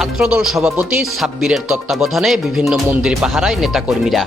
ছাত্রদল সভাপতি সাব্বিরের তত্ত্বাবধানে বিভিন্ন মন্দির পাহারায় নেতাকর্মীরা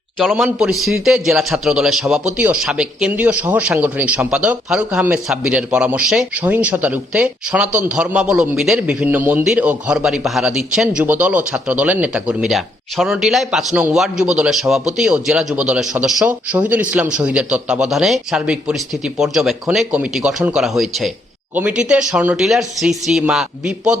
চলমান পরিস্থিতিতে জেলা ছাত্র দলের সভাপতি ও সাবেক কেন্দ্রীয় সহ সাংগঠনিক সম্পাদক ফারুক আহমেদ সাব্বিরের পরামর্শে সহিংসতা রুখতে সনাতন ধর্মাবলম্বীদের বিভিন্ন মন্দির ও ঘরবাড়ি পাহারা দিচ্ছেন যুবদল ও ছাত্রদলের নেতাকর্মীরা। স্বর্ণটিলায় পাঁচ নং ওয়ার্ড যুবদলের সভাপতি ও জেলা যুবদলের সদস্য শহীদুল ইসলাম শহীদের তত্ত্বাবধানে সার্বিক পরিস্থিতি পর্যবেক্ষণে কমিটি গঠন করা হয়েছে। কমিটিতে স্বর্ণটিলার শ্রী শ্রী মা বিপদ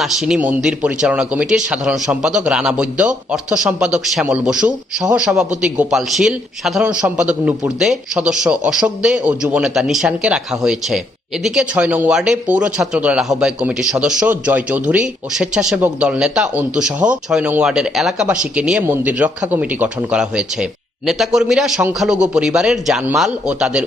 নাশিনী মন্দির পরিচালনা কমিটির সাধারণ সম্পাদক রানা বৈদ্য, অর্থ সম্পাদক শ্যামল বসু সহ সভাপতি গোপাল শীল, সাধারণ সম্পাদক নুপুর দে, সদস্য অশোক দে ও যুবনেতা নিশানকে রাখা হয়েছে। এদিকে ছয় নং ওয়ার্ডে পৌর ছাত্র দলের আহ্বায়ক কমিটির সদস্য জয় চৌধুরী ও স্বেচ্ছাসেবক দল নেতা অন্তু সহ ছয় নং ওয়ার্ডের এলাকাবাসীকে নিয়ে মন্দির রক্ষা কমিটি গঠন করা হয়েছে। নেতাকর্মীরা সংখ্যালঘু পরিবারের জানমাল ও তাদের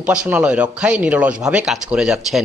উপাসনালয় রক্ষায় নিরলসভাবে কাজ করে যাচ্ছেন।